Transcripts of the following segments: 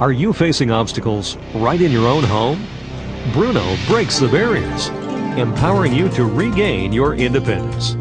Are you facing obstacles right in your own home? Bruno breaks the barriers, empowering you to regain your independence.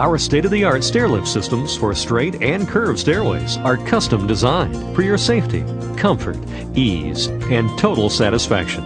Our state-of-the-art stairlift systems for straight and curved stairways are custom designed for your safety, comfort, ease, and total satisfaction.